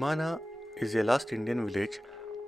Mana is a last Indian village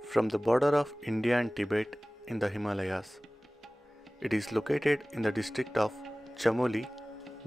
from the border of India and Tibet in the Himalayas. It is located in the district of Chamoli,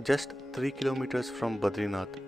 just 3 kilometers from Badrinath.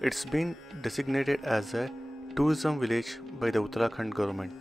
It's been designated as a tourism village by the Uttarakhand government.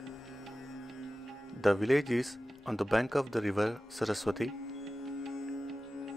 The village is on the bank of the river Saraswati.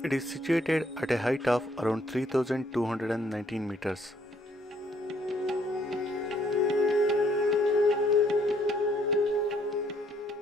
It is situated at a height of around 3219 meters.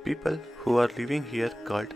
People who are living here called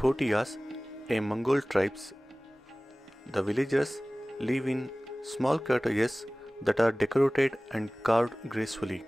Bhotiyas, a Mongol tribes. The villagers live in small cottages that are decorated and carved gracefully.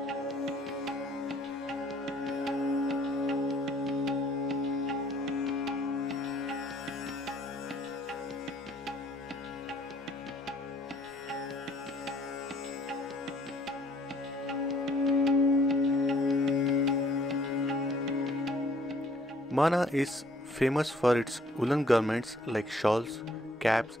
Mana is famous for its woolen garments like shawls, caps,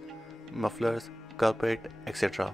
mufflers, carpet, etc.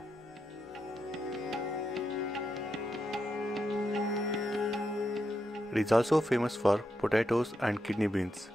It is also famous for potatoes and kidney beans.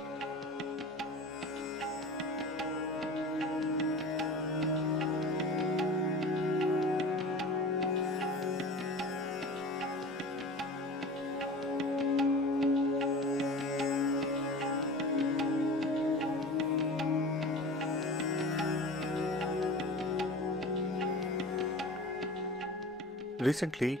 Recently,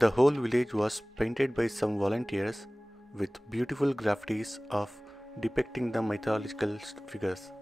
the whole village was painted by some volunteers with beautiful graffitis of depicting the mythological figures.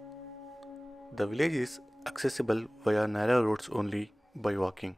The village is accessible via narrow roads only by walking.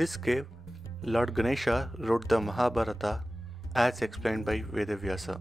This cave, Lord Ganesha wrote the Mahabharata as explained by Vedavyasa.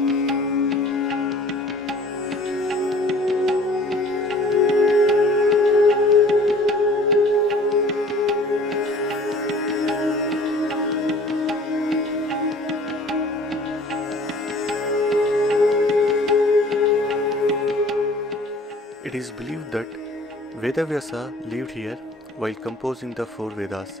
Vedavyasa lived here while composing the four Vedas.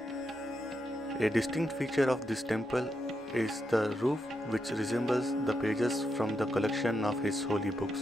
A distinct feature of this temple is the roof which resembles the pages from the collection of his holy books.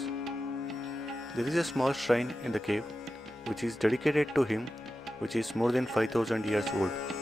There is a small shrine in the cave which is dedicated to him which is more than 5000 years old.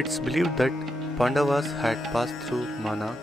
It's believed that Pandavas had passed through Mana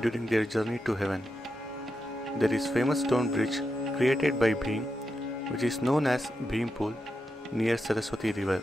during their journey to heaven. There is famous stone bridge created by Bhim which is known as Bhim Pul near Saraswati river.